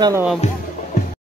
看到了吗？